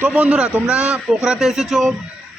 তো বন্ধুরা, তোমরা পোখরাতে এসেছ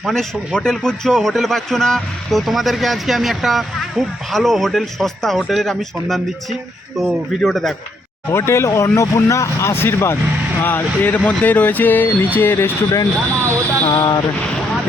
মানে হোটেল খুঁজছো, হোটেল পাচ্ছ না, তো তোমাদেরকে আজকে আমি একটা খুব ভালো হোটেল, সস্তা হোটেলের আমি সন্ধান দিচ্ছি। তো ভিডিওটা দেখো। হোটেল অন্নপূর্ণা আশীর্বাদ, আর এর মধ্যেই রয়েছে নিচে রেস্টুরেন্ট, আর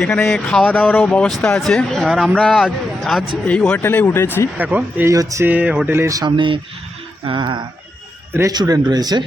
এখানে খাওয়া দাওয়ারও ব্যবস্থা আছে। আর আমরা আজ আজ এই হোটেলে উঠেছি। দেখো, এই হচ্ছে হোটেলের সামনে রেস্টুরেন্ট রয়েছে।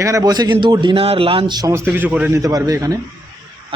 এখানে বসে কিন্তু ডিনার লাঞ্চ সমস্ত কিছু করে নিতে পারবে এখানে।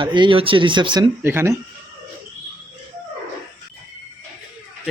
আর এই হচ্ছে রিসেপশন এখানে।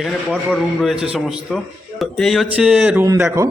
এখানে পরপর রুম রয়েছে সমস্ত। এই হচ্ছে রুম দেখো।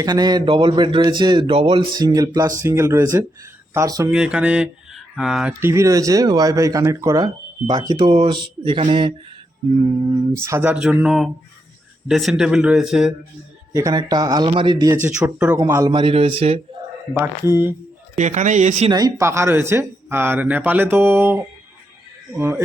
এখানে ডবল বেড রয়েছে ডবল সিঙ্গেল প্লাস সিঙ্গেল রয়েছে। তার সঙ্গে এখানে টিভি রয়েছে ওয়াইফাই কানেক্ট করা। বাকি তো এখানে সাজার জন্য ড্রেসিং টেবিল রয়েছে। এখানে একটা আলমারি দিয়েছে, ছোট্ট রকম আলমারি রয়েছে। বাকি এখানে এসি নাই, পাখা রয়েছে। আর নেপালে তো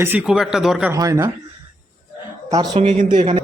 এসি খুব একটা দরকার হয় না। তার সঙ্গে কিন্তু এখানে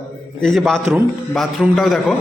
এই যে বাথরুম, বাথরুমটাও দেখো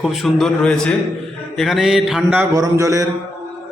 খুব সুন্দর রয়েছে। এখানে ঠান্ডা, গরম জলের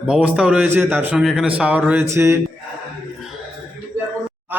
ব্যবস্থাও রয়েছে, তার সঙ্গে এখানে শাওয়ার রয়েছে।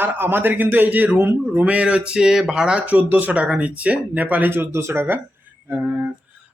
আর আমাদের কিন্তু এই যে রুম, রুমের হচ্ছে ভাড়া চোদ্দোশো টাকা নিচ্ছে, নেপালি চোদ্দোশো টাকা।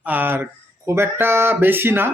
আর খুব একটা বেশি না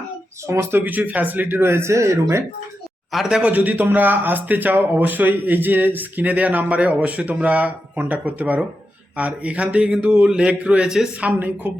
সমস্ত কিছু ফ্যাসিলিটি রয়েছে এই রুমে আর দেখো, যদি তোমরা আসতে চাও, অবশ্যই এই যে স্ক্রিনে দেওয়া নাম্বারে অবশ্যই তোমরা কন্ট্যাক্ট করতে পারো। আর এখান থেকে কিন্তু লেক রয়েছে সামনে খুব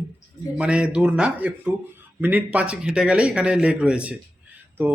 মানে দূর না, একটু মিনিট পাঁচ হেঁটে গেলেই এখানে লেক রয়েছে। তো